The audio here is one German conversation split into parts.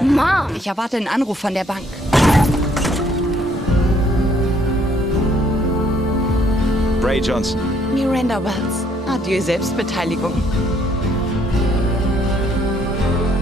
Mom! Ich erwarte einen Anruf von der Bank. Bray Johnson. Miranda Wells. Adieu Selbstbeteiligung.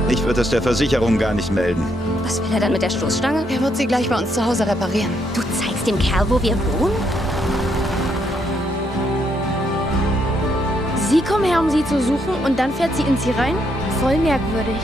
Ich würde es der Versicherung gar nicht melden. Was will er dann mit der Stoßstange? Er wird sie gleich bei uns zu Hause reparieren. Du zeigst dem Kerl, wo wir wohnen? Sie kommen her, um sie zu suchen und dann fährt sie in sie rein? Voll merkwürdig.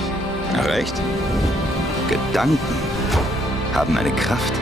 Recht? Gedanken haben eine Kraft,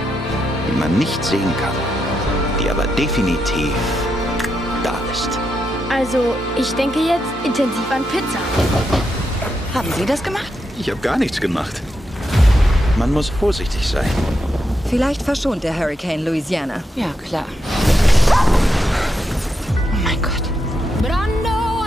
die man nicht sehen kann, die aber definitiv da ist. Also, ich denke jetzt intensiv an Pizza. Haben Sie das gemacht? Ich habe gar nichts gemacht. Man muss vorsichtig sein. Vielleicht verschont der Hurricane Louisiana. Ja, klar. Oh mein Gott.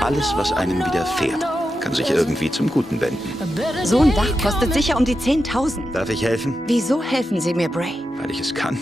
Alles, was einem widerfährt, kann sich irgendwie zum Guten wenden. So ein Dach kostet sicher um die 10.000. Darf ich helfen? Wieso helfen Sie mir, Bray? Weil ich es kann.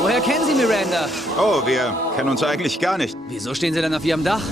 Woher kennen Sie Miranda? Oh, wir kennen uns eigentlich gar nicht. Wieso stehen Sie dann auf Ihrem Dach?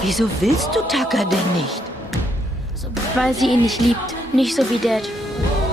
Wieso willst du Tucker denn nicht? Weil sie ihn nicht liebt. Nicht so wie Dad.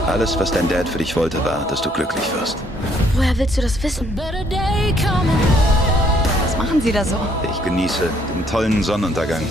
Alles, was dein Dad für dich wollte, war, dass du glücklich wirst. Woher willst du das wissen? Was machen Sie da so? Ich genieße den tollen Sonnenuntergang.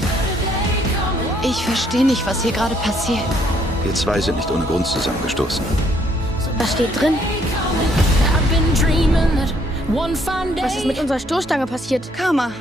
Ich verstehe nicht, was hier gerade passiert. Wir zwei sind nicht ohne Grund zusammengestoßen. Was steht drin? Was ist mit unserer Stoßstange passiert? Karma.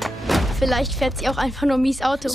Vielleicht fährt sie auch einfach nur mies Auto.